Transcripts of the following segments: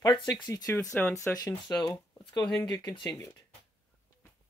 Part 62 is now in session, so let's go ahead and get continued.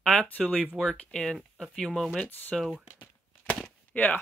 I have to leave work in a few moments, so yeah.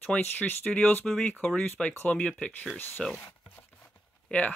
Twentieth Street Studios movie, co-produced by Columbia Pictures, so yeah.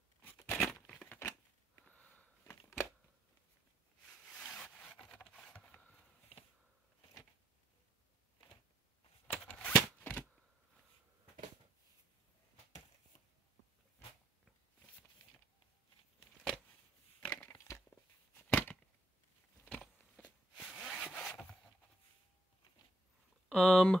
Um,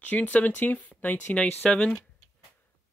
June 17th, 1997,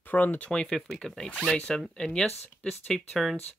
put on the 25th week of 1997. And yes, this tape turns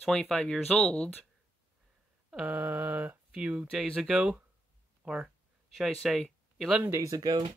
25 years old uh, a few days ago, or should I say 11 days ago?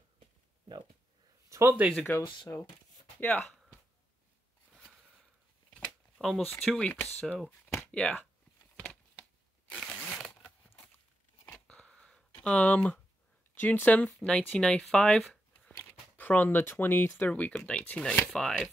No, 12 days ago, so yeah. Almost two weeks, so yeah. Um, June 7th, 1995, from the 23rd week of 1995.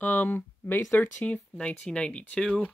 Um, May 13th, 1992.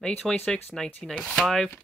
May 26, 1995.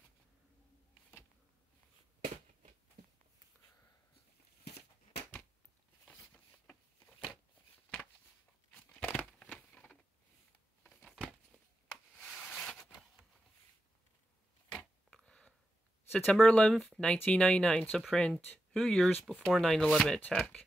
September 11th, 1999, so print two years before 9-11 attack.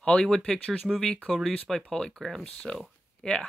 Hollywood Pictures movie, co-produced by Polygrams, so yeah.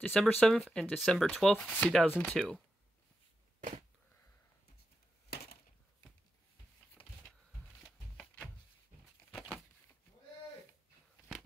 December 7th and December 12th, 2002.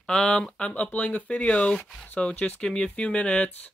Um, I'm uploading a video, so just give me a few minutes.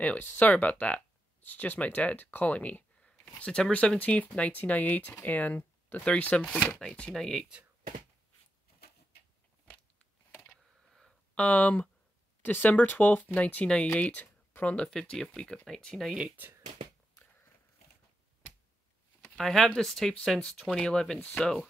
Anyways, sorry about that. It's just my dad calling me. September 17th, 1998, and the 37th week of 1998. Um, December 12th, 1998, from the 50th week of 1998. I have this tape since 2011, so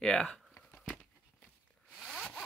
yeah.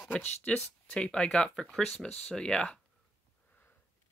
Which this tape I got for Christmas, so yeah.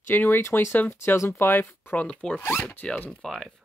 January 27th, 2005, from the 4th week of 2005.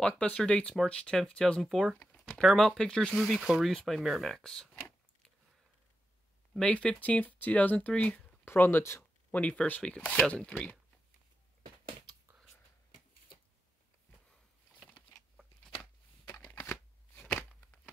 Blockbuster dates March 10th, 2004. Paramount Pictures movie co-produced by Miramax. May 15th, 2003. Put on the 21st week of 2003.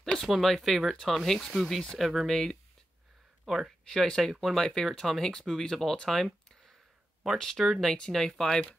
This one of my favorite Tom Hanks movies ever made. Or should I say, one of my favorite Tom Hanks movies of all time. March 3rd, 1995.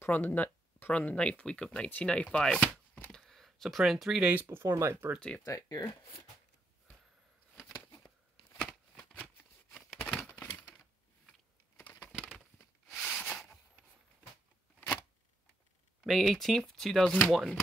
Put on the put on the ninth week of 1995. So put three days before my birthday of that year. May 18th, 2001.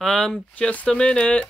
Um, just a minute.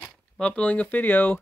I'm uploading a video.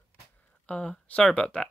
Uh, sorry about that.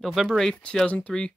November 8th, 2003,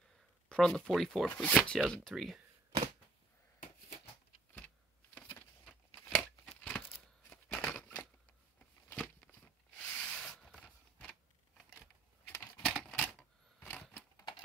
from the 44th week of 2003.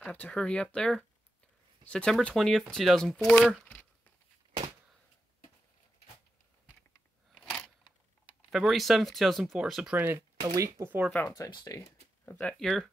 I have to hurry up there. September 20th, 2004. February 7th, 2004, so printed a week before Valentine's Day of that year.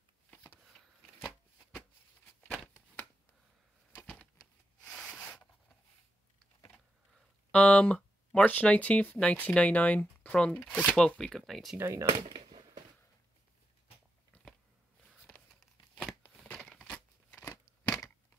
Um, March 19th, 1999, from the 12th week of 1999.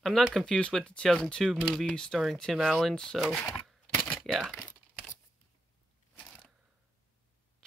I'm not confused with the 2002 movie starring Tim Allen, so yeah.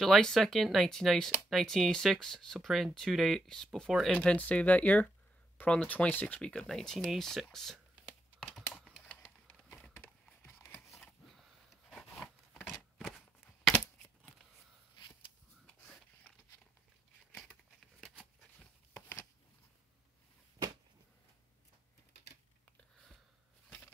July 2nd, 1986, so printed two days before Independence Day that year, put on the 26th week of 1986.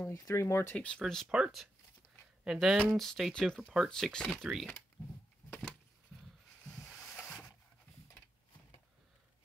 Only three more tapes for this part. And then stay tuned for part 63.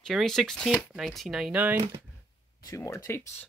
January 16th, 1999. Two more tapes.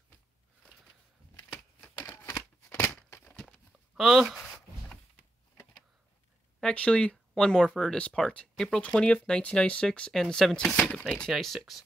Uh, actually, one more for this part. April 20th, 1996, and the 17th week of 1996.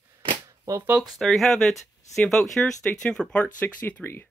Well, folks, there you have it. See and vote here. Stay tuned for part 63.